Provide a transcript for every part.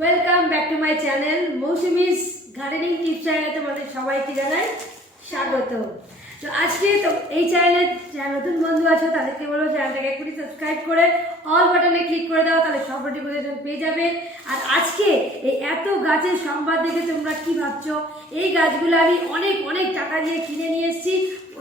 Welcome back to my channel Moushumi's gardening tip চ্যানেলে তোমাদের সবাইকে জানাই স্বাগত তো আজকে তো এই চ্যানেলে যারা নতুন বন্ধু আছো, তাদেরকে বলব চ্যানেলটাকে এক্ষুনি সাবস্ক্রাইব করে অল বাটনে ক্লিক করে দাও, তাহলে সব নোটিফিকেশন পেয়ে যাবে। আর আজকে এই এত গাছের সংবাদ দেখে তোমরা কি ভাবছ? এই গাছগুলো আমি অনেক অনেক টাকা দিয়ে কিনে নিয়ে এসেছি।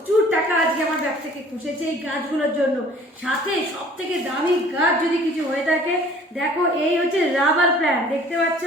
প্রচুর টাকা আজকে আমার ব্যাগ থেকে খসেছে এই গাছগুলোর জন্য। সাথে সব থেকে দামি গাছ যদি কিছু হয়ে থাকে, দেখো এই হচ্ছে রাবার প্ল্যান্ট দেখতে পাচ্ছ?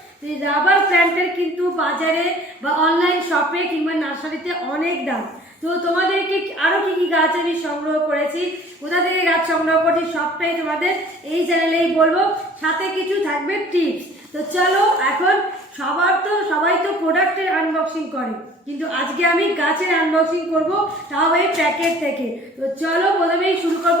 এই রাবার প্ল্যান্টের কিন্তু বাজারে বা অনলাইন শপে কিংবা নার্সারিতে অনেক দাম। তো তোমাদেরকে আরও কী কী গাছ আমি সংগ্রহ করেছি, কোথা থেকে গাছ সংগ্রহ করছি সবটাই তোমাদের এই চ্যানেলেই বলব। সাথে কিছু থাকবে টিপস তো চলো, এখন সবার তো, সবাই তো প্রোডাক্টের আনবক্সিং করে। কিন্তু আজকে আমি গাছের আনবক্সিং করব, তাও এই প্যাকেট থেকে। তো চলো, প্রথমেই শুরু করব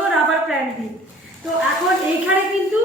রাবার প্ল্যান্ট দিয়ে। তো এখন এইখানে কিন্তু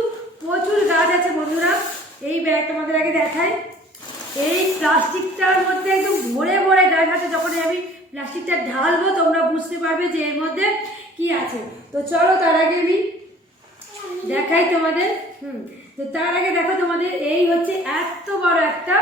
প্রচুর গাছ আছে বন্ধুরা। এই ব্যাগটা আমাদের আগে দেখাই। এই প্লাস্টিকটার মধ্যে একদম ভরে ভরে গাছ আছে যখন আমি প্লাস্টিকটা ঢালবো, তোমরা বুঝতে পারবে যে এর মধ্যে কি আছে। তো চলো, তার আগে আমি দেখাই তোমাদের। হুম। তো তার আগে দেখো তোমাদের, এই হচ্ছে এত বড় একটা,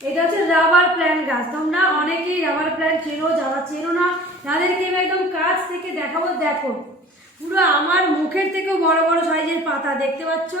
এটা হচ্ছে রাবার প্ল্যান্ট গাছ। তোমরা অনেকেই রাবার প্ল্যান্ট চেনো, যারা চেনো না, তাদেরকে আমি একদম কাছ থেকে দেখাবো, দেখো। পুরো আমার মুখের থেকেও বড় বড় সাইজের পাতা, দেখতে পাচ্ছ?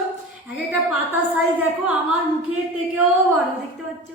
এক একটা পাতার সাইজ দেখো, আমার মুখের থেকেও বড়, দেখতে পাচ্ছ?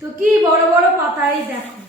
তো কি বড় বড় পাতা, এই দেখো।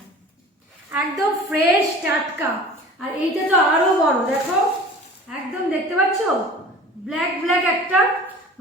একদম ফ্রেশ টাটকা। আর এইটা তো আরও বড়, দেখো। একদম, দেখতে পাচ্ছ? ব্ল্যাক ব্ল্যাক একটা।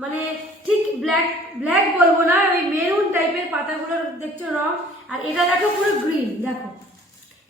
মানে ঠিক ব্ল্যাক ব্ল্যাক বলব না, ওই মেরুন টাইপের পাতাগুলো দেখছ রং, আর এটা দেখো পুরো গ্রিন দেখো।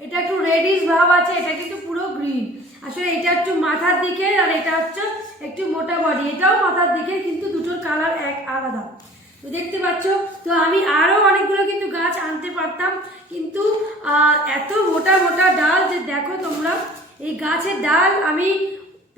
এটা একটু রেডিশ ভাব আছে, এটা কিন্তু পুরো গ্রিন আসলে এটা একটু মাথার দিকে আর এটা হচ্ছে একটু মোটা বডি এটাও মাথার দিকে কিন্তু দুটোর কালার এক, আলাদা। তো দেখতে পাচ্ছ, তো আমি আরও অনেকগুলো কিন্তু গাছ আনতে পারতাম, কিন্তু এত মোটা মোটা ডাল যে দেখো তোমরা, এই গাছের ডাল আমি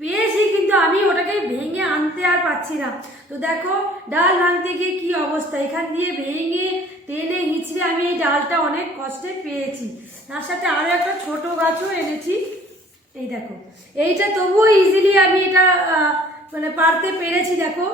পেয়েছি, কিন্তু আমি ওটাকে ভেঙে আনতে আর পাচ্ছি না। তো দেখো, ডাল ভাঙতে গিয়ে কি অবস্থা? এখান দিয়ে ভেঙে টেনে হিঁচড়ে আমি এই ডালটা অনেক কষ্টে পেয়েছি। তার সাথে আরও একটা ছোট গাছও এনেছি। এই দেখো, এইটা তবুও ইজিলি আমি এটা মানে পারতে পেরেছি, দেখো।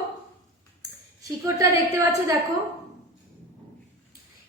শিকড়টা দেখতে পাচ্ছ, দেখো।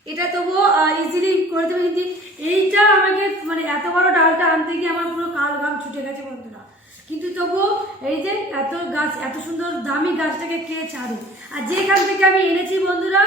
এটা তবুও ইজিলি করে দেবে, কিন্তু এইটা আমাকে মানে এত বড় ডালটা আনতে গিয়ে আমার পুরো কাল ঘাম ছুটে গেছে, বন্ধুরা। কিন্তু তবুও এই যে এত গাছ, এত সুন্দর দামি গাছটাকে কে ছাড়ে? আর যেখান থেকে আমি এনেছি বন্ধুরা,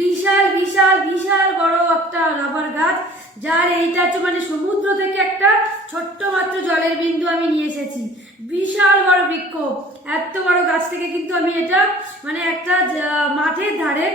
বিশাল বিশাল বিশাল বড় একটা রাবার গাছ, যার এইটা হচ্ছে মানে সমুদ্র থেকে একটা ছোট্ট মাত্র জলের বিন্দু আমি নিয়ে এসেছি। বিশাল বড় বৃক্ষ। এত বড় গাছ থেকে কিন্তু আমি এটা মানে একটা মাঠের ধারে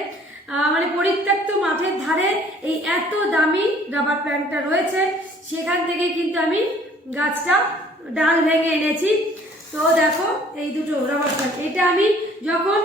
মানে পরিত্যক্ত মাঠের ধারে এই এত দামি রাবার প্ল্যান্টটা রয়েছে। সেখান থেকে কিন্তু আমি গাছটা ডাল ভেঙে এনেছি। তো দেখো, এই দুটো রবার প্ল্যান্ট এটা আমি যখন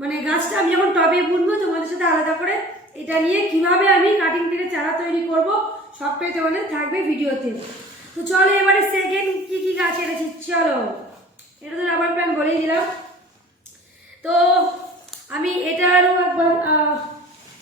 মানে গাছটা আমি যখন টবে বুনবো, তোমাদের সাথে আলাদা করে এটা নিয়ে কীভাবে আমি কাটিং থেকে চারা তৈরি করব, সবটাই তোমাদের থাকবে ভিডিওতে। তো চলো এবারে সেকেন্ড কি কি গাছ এনেছি, চলো। এটা তো রাবার প্ল্যান্ট বলেই দিলাম। তো আমি এটা আরও একবার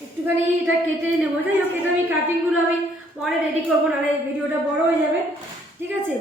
একটুখানি এটা কেটে নেব। যাই হোক, এটা আমি কাটিংগুলো আমি পরে রেডি করব, নাহলে ভিডিওটা বড় হয়ে যাবে। ঠিক আছে?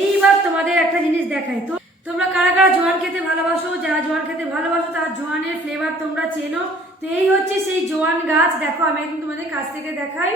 এইবার তোমাদের একটা জিনিস দেখাই। তো তোমরা কারা কারা জোয়ান খেতে ভালোবাসো? যারা জোয়ান খেতে ভালোবাসো তার জোয়ানের ফ্লেভার তোমরা চেনো। তো এই হচ্ছে সেই জোয়ান গাছ। দেখো আমি একদম তোমাদের কাছ থেকে দেখাই।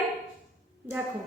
দেখো।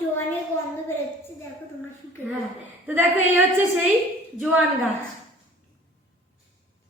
জোয়ানের গন্ধ বেরোচ্ছে। দেখো তোমরা হ্যাঁ। তো দেখো এই হচ্ছে সেই জোয়ান গাছ।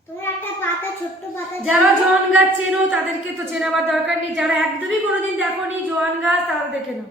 তোমরা একটা পাতা ছোট্ট পাতা যারা জোয়ান গাছ চেনো তাদেরকে তো চেনাবার দরকার নেই। যারা একদমই কোনোদিন দেখো নি জোয়ান গাছ তারা দেখে নাও।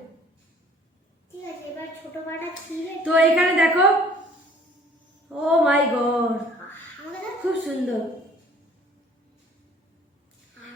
তো এখানে দেখো, ও মাই গড, খুব সুন্দর।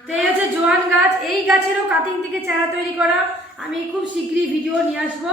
তো এই হচ্ছে জোয়ান গাছ, এই গাছেরও কাটিং থেকে চারা তৈরি করা। আমি খুব শীঘ্রই ভিডিও নিয়ে আসব।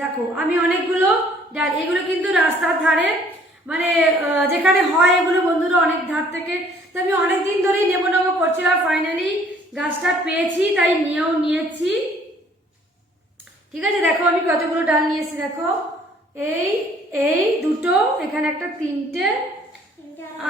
দেখো, আমি অনেকগুলো ডাল, এগুলো কিন্তু রাস্তার ধারে মানে যেখানে হয় এগুলো বন্ধুরা অনেক ধার থেকে। তো আমি অনেক দিন ধরেই নেব নেব করছিলাম ফাইনালি গাছটা পেয়েছি, তাই নিয়েও নিয়েছি। ঠিক আছে, দেখো, আমি কতগুলো ডাল নিয়েছি দেখো। এই এই দুটো, এখানে একটা তিনটে,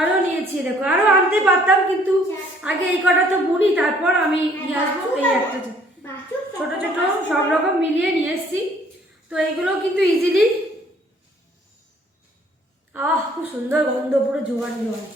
আরও নিয়েছি, দেখো। আরও আনতে পারতাম, কিন্তু আগে এই কটা তো বুনি, তারপর আমি নিয়ে আসব এই একটা ছোট। ছোট সব রকম মিলিয়ে নিয়ে এসেছি। তো এইগুলো কিন্তু ইজিলি আহ, খুব সুন্দর গন্ধ, পুরো জোয়ানি জোয়ানি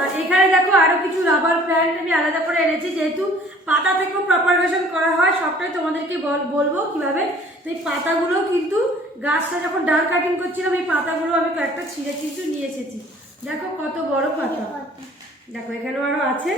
আর এখানে দেখো আরও কিছু রাবার প্ল্যান্ট আমি আলাদা করে এনেছি যেহেতু পাতা থেকেও প্রপারগেশন করা হয় সবটাই তোমাদেরকে বলব কীভাবে। তো এই পাতাগুলো কিন্তু গাছটা যখন ডাল কাটিং করছিলাম এই পাতাগুলো আমি কয়েকটা ছিঁড়ে কিন্তু নিয়ে এসেছি। দেখো কত বড় পাতা। দেখো এখানেও আরও আছে।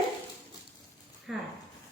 হ্যাঁ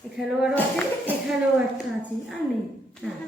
এখানেও আরও আছে এখানেও একটা আছে আর নেই। হ্যাঁ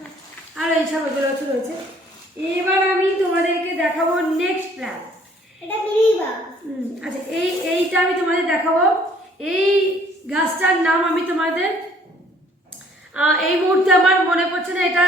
আর এইসব এগুলো রয়েছে। এবার আমি তোমাদেরকে দেখাবো নেক্সট প্ল্যান এটা মিলিবাগ হুম, আচ্ছা এই, এইটা আমি তোমাদের দেখাবো। এই গাছটার নাম আমি তোমাদের এই মুহূর্তে আমার মনে পড়ছে না, এটা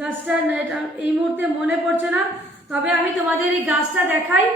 গাছটা এটা এই মুহূর্তে মনে পড়ছে না। তবে আমি তোমাদের এই গাছটা দেখাই।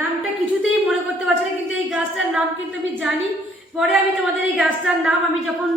নামটা কিছুতেই মনে করতে পারছি না, কিন্তু এই গাছটার নাম কিন্তু আমি জানি। পরে আমি তোমাদের এই গাছটার নাম আমি যখন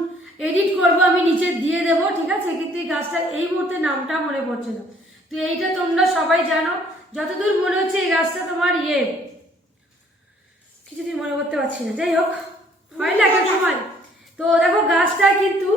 এডিট করব, আমি নিচে দিয়ে দেব, ঠিক আছে? কিন্তু এই গাছটার এই মুহূর্তে নামটা মনে পড়ছে না। তো এইটা তোমরা সবাই জানো। যতদূর মনে হচ্ছে এই গাছটা তোমার ইয়ে কিছুতেই মনে করতে পারছি না। যাই হোক, হয় না একটা সময়। তো দেখো, গাছটা কিন্তু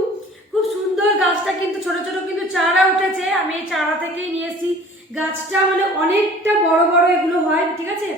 খুব সুন্দর গাছটা কিন্তু ছোট ছোট কিন্তু চারা উঠেছে। আমি এই চারা থেকেই নিয়ে এসেছি। গাছটা মানে অনেকটা বড় বড় এগুলো হয়, ঠিক আছে?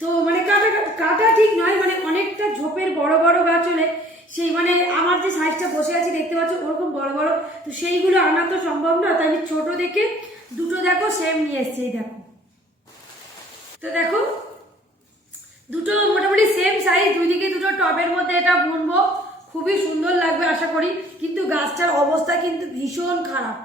তো মানে কাটা কাটা ঠিক নয় মানে অনেকটা ঝোপের বড় বড় গাছ হলে সেই মানে আমার যে সাইজটা বসে আছি, দেখতে পাচ্ছ, ওরকম বড় বড়। তো সেইগুলো আনা তো সম্ভব না, তাই আমি ছোট দেখে দুটো দেখো, সেম নিয়ে এসছি, এই দেখো। তো দেখো দুটো মোটামুটি সেম সাইজ দুই দিকে দুটো টবের মধ্যে এটা বুনবো। খুবই সুন্দর লাগবে আশা করি। কিন্তু গাছটার অবস্থা কিন্তু ভীষণ খারাপ।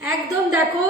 একদম দেখো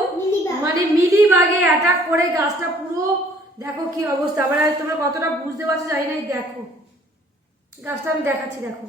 মানে মিলি বাগে অ্যাটাক করে গাছটা পুরো। দেখো কি অবস্থা। আবার তোমরা কতটা বুঝতে পারছ জানি না দেখো। গাছটা আমি দেখাচ্ছি দেখো।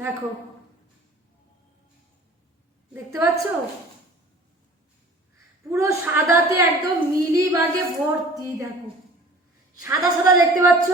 দেখো। দেখতে পাচ্ছো? পুরো সাদাতে একদম মিলি বাগে ভর্তি দেখো। সাদা সাদা দেখতে পাচ্ছ?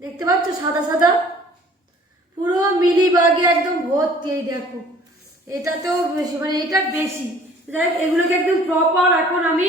দেখতে পাচ্ছ সাদা সাদা? পুরো মিলি বাগে একদম ভর্তি এই দেখো। এটাতেও বেশি মানে এটা বেশি। যাই হোক, এগুলোকে একদম প্রপার এখন আমি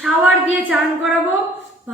শাওয়ার দিয়ে চান করাবো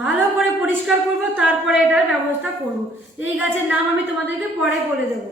ভালো করে পরিষ্কার করব তারপরে এটার ব্যবস্থা করব। এই গাছের নাম আমি তোমাদেরকে পরে বলে দেবো।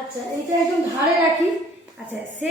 আচ্ছা এইটা একদম ধারে রাখি। আচ্ছা সে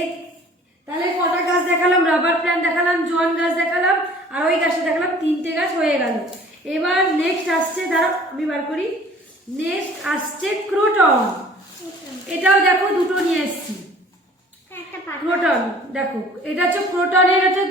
তাহলে কটা গাছ দেখালাম? রাবার প্ল্যান্ট দেখালাম জোয়ান গাছ দেখালাম আর ওই গাছটা দেখালাম তিনটে গাছ হয়ে গেল। এবার নেক্সট আসছে দাঁড়াও আমি বার করি। নেক্সট আসছে ক্রোটন এটাও দেখো দুটো নিয়ে এসেছি। ক্রোটন দেখো এটা হচ্ছে ক্রোটনের হচ্ছে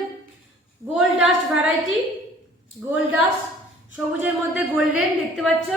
gold dust variety gold dust সবুজের মধ্যে গোল্ডেন দেখতে পাচ্ছ?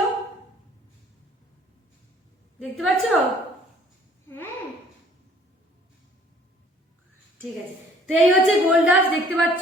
দেখতে পাচ্ছ? হ্যাঁ। ঠিক আছে। তো এই হচ্ছে গোল্ড ডাস্ট দেখতে পাচ্ছ?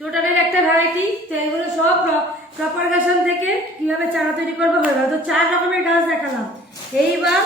টোটালের একটা ভ্যারাইটি তো এইগুলো সব প্রপার প্রপারগেশন থেকে কীভাবে চারা তৈরি করব হয়ে গেল তো চার রকমের গাছ দেখালাম। এইবার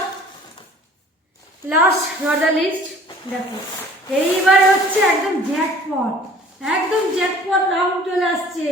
লাস্ট নট লিস্ট দেখো। এইবার হচ্ছে একদম জ্যাকপট একদম জ্যাকপট রাউন্ড চলে আসছে।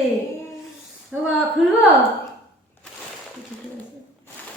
বাবা, খুলবো?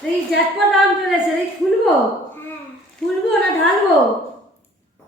এই জ্যাকপট রাউন্ড চলে এসেছে এই খুলবো? হ্যাঁ। খুলবো না ঢালবো?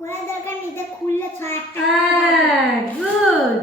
খোলা দরকার নিতে খুললে ছয় একটা হ্যাঁ গুড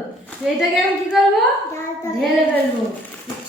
এটাকে আমি কি করব? ঢেলে ফেলব।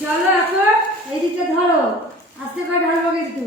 চলো এখন এই দিকটা ধরো। আস্তে করে ঢালবো কিন্তু।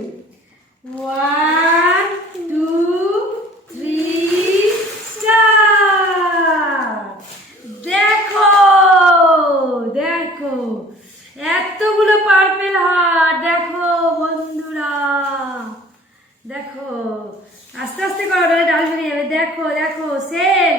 ওয়ান টু থ্রি দেখো দেখো। এতগুলো পার্পেল হার দেখো বন্ধুরা। দেখো। আস্তে করো নাহলে ডাল ভেঙে যাবে। দেখো দেখো সেল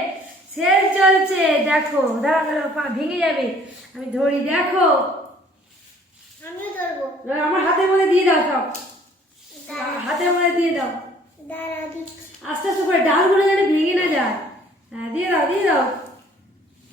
সেল চলছে। দেখো দাঁড়া দাঁড়া পা ভেঙে যাবে। আমি ধরি দেখো। আমিও ধরবো। আমার হাতের মধ্যে দিয়ে দাও সব। হাতের মধ্যে দিয়ে দাও। আস্তে আস্তে করে ডালগুলো যেন ভেঙে না যায়। হ্যাঁ দিয়ে দাও দিয়ে দাও।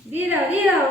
দিয়ে দাও দিয়ে দাও।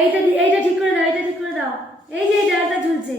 এইটা এইটা ঠিক করে দাও এইটা ঠিক করে দাও। এই যে এই ডালটা ঝুলছে।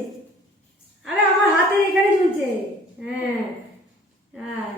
আরে আমার হাতের এখানে ঝুলছে। হ্যাঁ।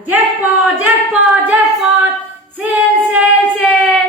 Jackpot jackpot jackpot sale sale sale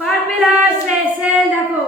purple heart sale দেখো।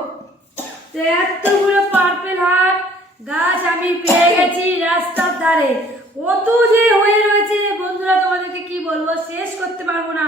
তো এতগুলো পার্পেল হার্ট গাছ আমি পেয়ে গেছি রাস্তার ধারে। কত যে হয়ে রয়েছে বন্ধুরা তোমাদেরকে কি বলব? শেষ করতে পারব না।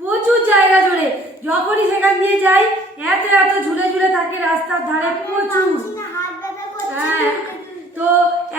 প্রচুর জায়গা জুড়ে। যখনই সেখান দিয়ে যাই এত এত ঝুলে ঝুলে থাকে রাস্তার ধারে প্রচুর। হ্যাঁ। তো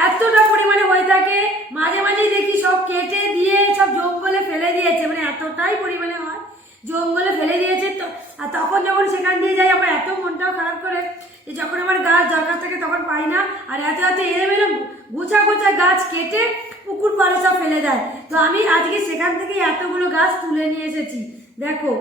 এতটা পরিমাণে হয়ে থাকে, মাঝে মাঝেই দেখি সব কেটে দিয়ে সব জঙ্গলে ফেলে দিয়েছে মানে এতটাই পরিমাণে হয়। জঙ্গলে ফেলে দিয়েছে তো, আর তখন যখন সেখান দিয়ে যাই, আমার এত মনটাও খারাপ করে যে যখন আমার গাছ দরকার থাকে তখন পাই না, আর এত এত এলোমেলো গোছা গোছা গাছ কেটে পুকুর পাড়ে সব ফেলে দেয়। তো আমি আজকে সেখান থেকে এতগুলো গাছ তুলে নিয়ে এসেছি, দেখো।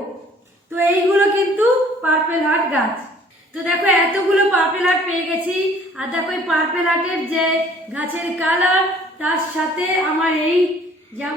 তো এইগুলো কিন্তু পার্পেল হার্ট গাছ। তো দেখো, এতগুলো পার্পেল হার্ট পেয়ে গেছি। আর দেখো পার্পেল হার্টের যে গাছের কালার তার সাথে আমার এই যা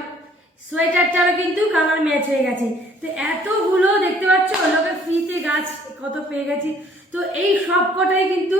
সোয়েটারটারও কিন্তু কালার ম্যাচ হয়ে গেছে। তো এতগুলো দেখতে পাচ্ছ, ওগুলোকে ফ্রিতে গাছ কত পেয়ে গেছি। তো এই সব কটাই কিন্তু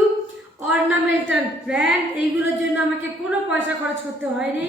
অর্নামেন্টাল ব্র্যান্ড এইগুলোর জন্য আমাকে কোনো পয়সা খরচ করতে হয়নি।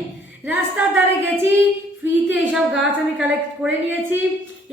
রাস্তার ধারে গেছি ফ্রিতে এইসব গাছ আমি কালেক্ট করে নিয়েছি।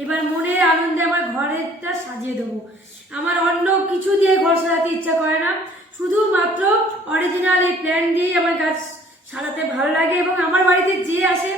এবার মনের আনন্দে আমার ঘরেরটা সাজিয়ে দেবো। আমার অন্য কিছু দিয়ে ঘর সাজাতে ইচ্ছা করে না। শুধুমাত্র অরিজিনাল এই প্ল্যান দিয়েই আমার গাছ সাজাতে ভালো লাগে এবং আমার বাড়িতে যে আসে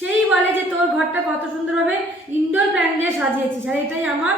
সেই বলে যে তোর ঘরটা কত সুন্দরভাবে ইনডোর প্ল্যান দিয়ে সাজিয়েছিস আর এটাই আমার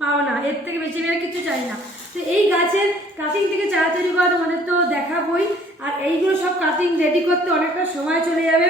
পাওনা। এর থেকে বেশি আমি কিছু চাই না। তো এই গাছের কাটিং থেকে চারা তৈরি করা তোমাদের তো দেখাবই, আর এইগুলো সব কাটিং রেডি করতে অনেকটা সময় চলে যাবে।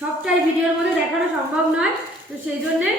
সবটাই ভিডিওর মধ্যে দেখানো সম্ভব নয়। তো সেই জন্যে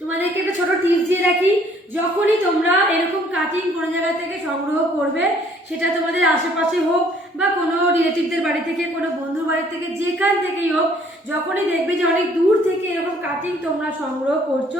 তোমাদেরকে একটা ছোটো টিপস দিয়ে রাখি। যখনই তোমরা এরকম কাটিং কোনো জায়গা থেকে সংগ্রহ করবে, সেটা তোমাদের আশেপাশে হোক বা কোনো রিলেটিভদের বাড়ি থেকে, কোনো বন্ধুর বাড়ি থেকে, যেখান থেকেই হোক, যখনই দেখবে যে অনেক দূর থেকে এরকম কাটিং তোমরা সংগ্রহ করছ,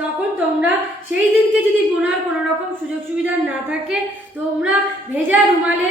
তখন তোমরা সেই দিনকে যদি বোনার কোনো রকম সুযোগ সুবিধা না থাকে, তোমরা ভেজা রুমালে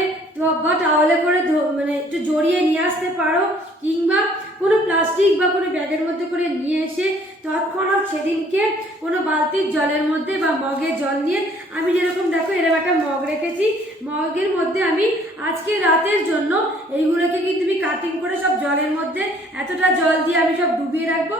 বা টাওয়ালে করে মানে একটু জড়িয়ে নিয়ে আসতে পারো, কিংবা কোনো প্লাস্টিক বা কোনো ব্যাগের মধ্যে করে নিয়ে এসে তৎক্ষণাৎ সেদিনকে কোনো বালতির জলের মধ্যে বা মগের জল নিয়ে আমি যেরকম দেখো এরকম একটা মগ রেখেছি। মগের মধ্যে আমি আজকে রাতের জন্য এইগুলোকে কিন্তু আমি কাটিং করে সব জলের মধ্যে এতটা জল দিয়ে আমি সব ডুবিয়ে রাখব?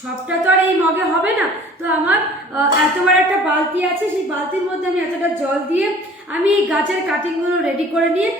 সবটা তো আর এই মগে হবে না। তো আমার এতবার একটা বালতি আছে, সেই বালতির মধ্যে আমি এতটা জল দিয়ে আমি এই গাছের কাটিংগুলো রেডি করে নিয়ে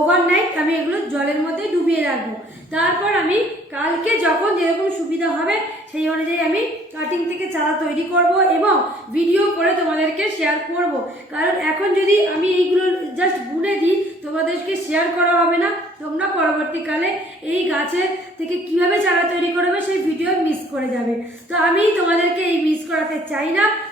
ওভারনাইট আমি এগুলো জলের মধ্যে ডুবিয়ে রাখব। তারপর আমি কালকে যখন যেরকম সুবিধা হবে, সেই অনুযায়ী আমি কাটিং থেকে চারা তৈরি করব এবং ভিডিও করে তোমাদেরকে শেয়ার করব। কারণ এখন যদি আমি এইগুলো জাস্ট বুনে দিই, তোমাদেরকে শেয়ার করা হবে না। তোমরা পরবর্তীকালে এই গাছের থেকে কীভাবে চারা তৈরি করবে, সেই ভিডিও মিস করে যাবে। তো আমি তোমাদেরকে এই মিস করাতে চাই না।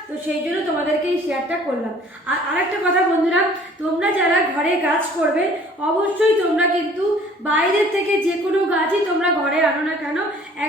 তো সেই জন্য তোমাদেরকে এই শেয়ারটা করলাম। আর আরেকটা কথা বন্ধুরা, তোমরা যারা ঘরে গাছ করবে, অবশ্যই তোমরা কিন্তু বাইরের থেকে যে কোনো গাছই তোমরা ঘরে আনো না কেন,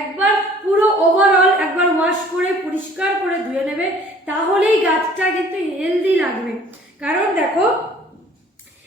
একবার পুরো ওভারঅল একবার ওয়াশ করে, পরিষ্কার করে ধুয়ে নেবে, তাহলেই গাছটা কিন্তু হেলদি লাগবে। কারণ দেখো,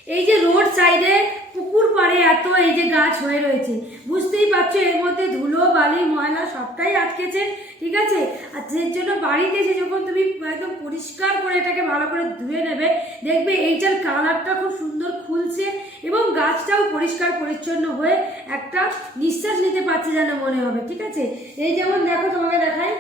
এই যে রোড সাইডে পুকুর পাড়ে এত এই যে গাছ হয়ে রয়েছে। বুঝতেই পারছ, এর মধ্যে ধুলো, বালি, ময়লা সবটাই আটকেছে, ঠিক আছে? আর এর জন্য বাড়িতে এসে যখন তুমি একদম পরিষ্কার করে এটাকে ভালো করে ধুয়ে নেবে, দেখবে এইটার কালারটা খুব সুন্দর খুলছে এবং গাছটাও পরিষ্কার পরিচ্ছন্ন হয়ে একটা নিঃশ্বাস নিতে পারছে যেন মনে হবে, ঠিক আছে? এই যেমন দেখো তোমাকে দেখাই,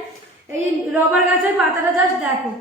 এই রবার গাছের পাতাটা জাস্ট দেখো।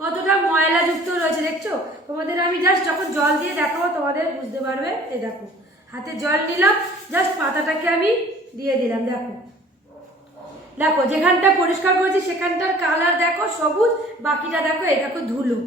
কতটা ময়লা যুক্ত রয়েছে, দেখছ? তোমাদের আমি জাস্ট যখন জল দিয়ে দেখাবো, তোমাদের বুঝতে পারবে। এ দেখো, হাতে জল নিলাম জাস্ট পাতাটাকে আমি দিয়ে দিলাম, দেখো। দেখো, যেখানটা পরিষ্কার করেছি, সেখানটার কালার দেখো সবুজ, বাকিটা দেখো, এই দেখো ধুলো।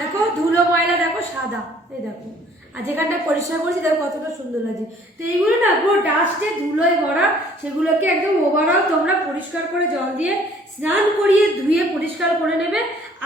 দেখো, ধুলো, ময়লা, দেখো সাদা, এই দেখো। আর যেখানটা পরিষ্কার করেছি, দেখো কতটা সুন্দর লাগছে। তো এইগুলো না, পুরো ডাস্টে ধুলোয় ভরা, সেগুলোকে একদম ওভারঅল তোমরা পরিষ্কার করে জল দিয়ে স্নান করিয়ে ধুয়ে পরিষ্কার করে নেবে।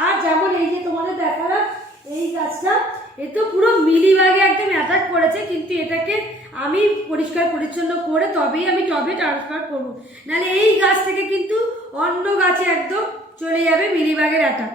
আর যেমন এই যে তোমাদের দেখালাম, এই গাছটা, এ তো পুরো মিলিবাগে একদম অ্যাটাক করেছে, কিন্তু এটাকে আমি পরিষ্কার পরিচ্ছন্ন করে তবেই আমি টবে ট্রান্সফার করব। নাহলে এই গাছ থেকে কিন্তু অন্য গাছে একদম চলে যাবে মিলিবাগের অ্যাটাক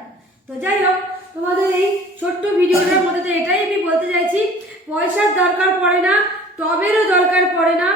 তো যাই হোক, তোমাদের এই ছোট্ট ভিডিওটার মধ্যে এটাই আমি বলতে চাইছি, পয়সার দরকার পড়ে না, টবেরও দরকার পড়ে না,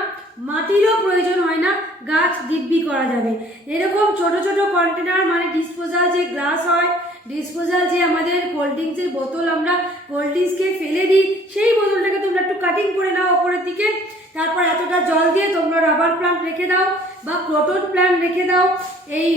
মাটিরও প্রয়োজন হয় না, গাছ দিব্যি করা যাবে। এরকম ছোট ছোট কন্টেনার মানে ডিসপোজাল যে গ্লাস হয় ডিসপোজাল যে আমাদের কোল্ড ড্রিঙ্কসের বোতল আমরা কোল্ড ড্রিঙ্কসকে ফেলে দিই সেই বোতলটাকে তোমরা একটু কাটিং করে নাও ওপরের দিকে। তারপর এতটা জল দিয়ে তোমরা রাবার প্লান্ট রেখে দাও বা ক্রোটন প্ল্যান্ট রেখে দাও এই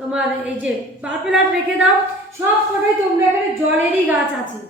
তোমার এই যে পার্পেল আর্ট রেখে দাও সব কটাই তোমরা এখানে জলেরই গাছ আছে।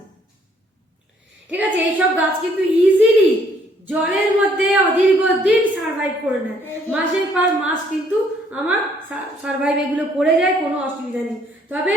ঠিক আছে এইসব গাছ কিন্তু ইজিলি জলের মধ্যে অদীর্ঘ দিন সার্ভাইভ করে নেয়। মাসের পর মাস কিন্তু আমার সারভাইভ এগুলো পড়ে যায়, কোনো অসুবিধা নেই। তবে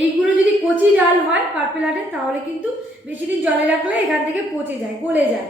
এইগুলো যদি কচি ডাল হয় পার্পেল আটের তাহলে কিন্তু বেশি দিন জলে রাখলে এখান থেকে পচে যায়, গলে যায়।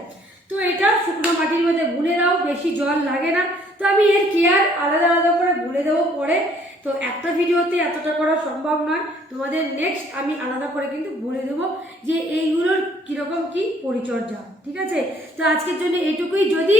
তো এটা শুকনো মাটির মধ্যে বুনে দাও, বেশি জল লাগে না। তো আমি এর কেয়ার আলাদা আলাদা করে বলে দেবো পরে। তো একটা ভিডিওতে এতটা করা সম্ভব নয়। তোমাদের নেক্সট আমি আলাদা করে কিন্তু বলে দেবো যে এইগুলোর কীরকম কি পরিচর্যা, ঠিক আছে? তো আজকের জন্য এইটুকুই। যদি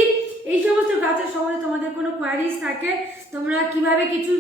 এই সমস্ত গাছের সম্বন্ধে তোমাদের কোনো কোয়ারিজ থাকে, তোমরা কীভাবে কিছু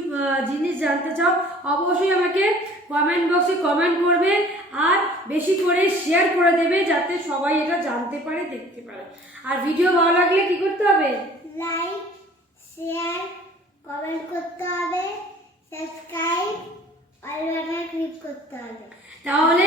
জিনিস জানতে চাও, অবশ্যই আমাকে কমেন্ট বক্সে কমেন্ট করবে আর বেশি করে শেয়ার করে দেবে যাতে সবাই এটা জানতে পারে, দেখতে পারে। আর ভিডিও ভালো লাগলে কি করতে হবে? লাইক শেয়ার কমেন্ট করতে হবে সাবস্ক্রাইব অল বাটনে ক্লিক করতে হবে। তাহলে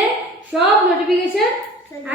সব নোটিফিকেশন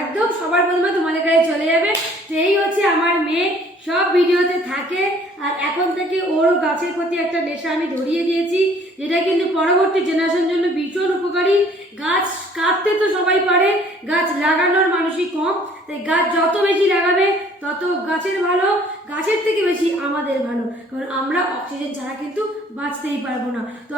একদম সবার প্রথমে তোমাদের কাছে চলে যাবে। তো এই হচ্ছে আমার মেয়ে সব ভিডিওতে থাকে। আর এখন থেকে ওর গাছের প্রতি একটা নেশা আমি ধরিয়ে দিয়েছি, যেটা কিন্তু পরবর্তী জেনারেশন জন্য ভীষণ উপকারী। গাছ কাটতে তো সবাই পারে, গাছ লাগানোর মানুষই কম। তাই গাছ যত বেশি লাগাবে, তত গাছের ভালো, গাছের থেকে বেশি আমাদের ভালো। কারণ আমরা অক্সিজেন ছাড়া কিন্তু বাঁচতেই পারব না। তো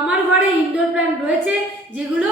আমার ঘরে ইনডোর প্ল্যান্ট রয়েছে, যেগুলো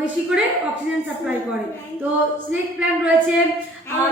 বেশি করে অক্সিজেন সাপ্লাই করে। তো স্নেক প্ল্যান্ট রয়েছে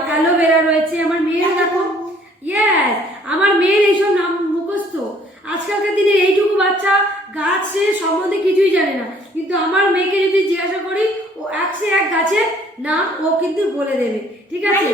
অ্যালোভেরা রয়েছে, আমার মেয়ের দেখো ইয়েস আমার মেয়ের এইসব নাম মুখস্থ। আজকালকার দিনে এইটুকু বাচ্চা গাছের সম্বন্ধে কিছুই জানে না। কিন্তু আমার মেয়েকে যদি জিজ্ঞাসা করি ও একশো এক গাছের নাম ও কিন্তু বলে দেবে। ঠিক আছে?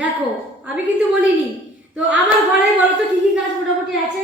দেখো আমি কিন্তু বলিনি। তো আমার ঘরে বলো তো কি কি গাছ মোটামুটি আছে?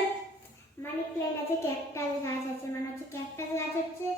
মানি প্ল্যান্ট আছে ক্যাকটাস গাছ আছে মানে হচ্ছে ক্যাকটাস গাছ হচ্ছে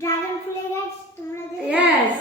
ড্রাগন ফুলের গাছ তোমরা যে Yes.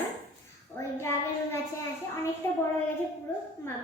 ওই ড্রাগন গাছে আছে অনেকটা বড় হয়ে গেছে পুরো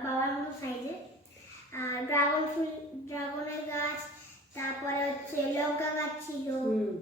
বাবার মতো সাইজে ড্রাগন ফুল ড্রাগনের গাছ তারপরে হচ্ছে লঙ্কা গাছ ছিল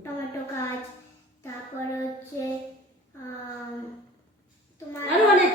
টমেটো গাছ তারপরে হচ্ছে তোমার আরও অনেক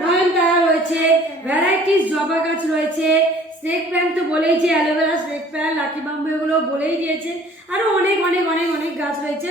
নয়নতারা রয়েছে ভ্যারাইটিস জবা গাছ রয়েছে স্নেক প্ল্যান্ট তো বলেইছে aloe vera snake plant lucky bamboo এগুলো বলেই দিয়েছে। আরও অনেক অনেক অনেক অনেক গাছ রয়েছে।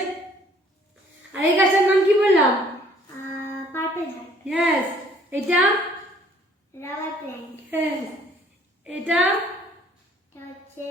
আর এই গাছের নাম কি বললাম? ইয়েস এটা রাবার এটা হচ্ছে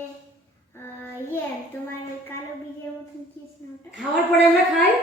ইয়ে তোমার কালো বীজের মতন কি ওটা খাওয়ার পরে আমরা খাই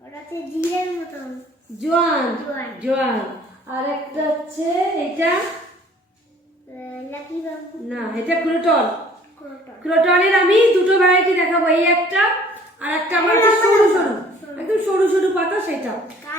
ওটা হচ্ছে জিরের মতন জোয়ান জোয়ান। আর একটা হচ্ছে এটা? বাবু না এটা ক্রোটন ক্রোটনের আমি দুটো ভ্যারাইটি দেখাবো এই একটা আর একটা আমার হচ্ছে সরু সরু। একদম সরু সরু পাতা সেটা।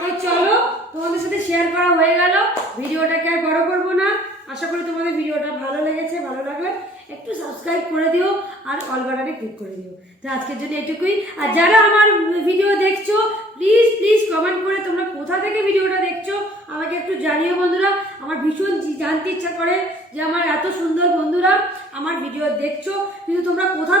তো চলো, তোমাদের সাথে শেয়ার করা হয়ে গেল। ভিডিওটাকে আর বড় করব না। আশা করি তোমাদের ভিডিওটা ভালো লেগেছে, ভালো লাগলে একটু সাবস্ক্রাইব করে দিও আর অল বাটনে ক্লিক করে দিও। তো আজকের জন্য এটুকুই। আর যারা আমার ভিডিও দেখছ প্লিজ প্লিজ কমেন্ট করে তোমরা কোথা থেকে ভিডিওটা দেখছ, আমাকে একটু জানিও বন্ধুরা। আমার ভীষণ জানতে ইচ্ছা করে যে আমার এত সুন্দর বন্ধুরা আমার ভিডিও দেখছ, কিন্তু তোমরা কোথা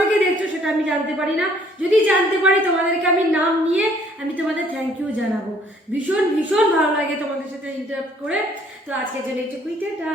থেকে দেখছ সেটা আমি জানতে পারি না। যদি জানতে পারি, তোমাদেরকে আমি নাম নিয়ে আমি তোমাদের থ্যাংক ইউ জানাব। ভীষণ ভীষণ ভালো লাগে তোমাদের সাথে ইন্টারাক্ট করে। তো আজকের জন্য একটু কুইটা